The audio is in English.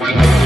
Yes.